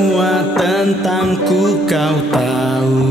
semua tentangku kau tahu.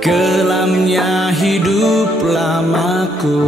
Kelamnya hidup lamaku.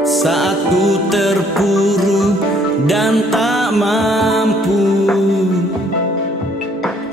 Saat ku terpuruk dan tak mampu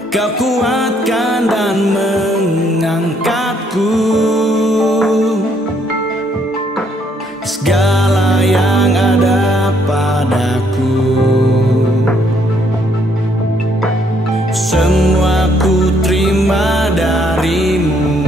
Kau kuatkan dan mengangkatku. Semua ku terima darimu.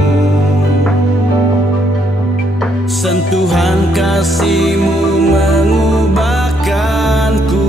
Sentuhan kasihmu mengubahkanku.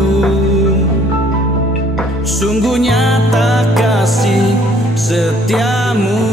Sungguh nyata kasih setiamu.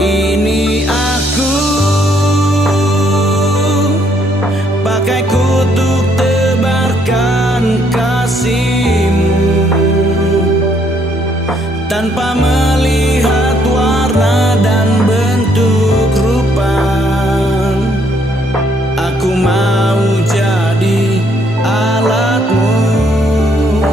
Ini aku. Pakai kutuk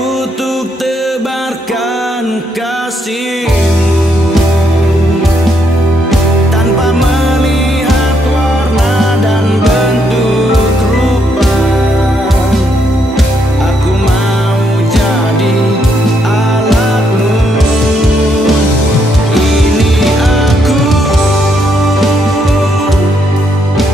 kutuk tebarkan kasihmu.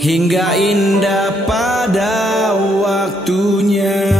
hingga indah pada waktunya.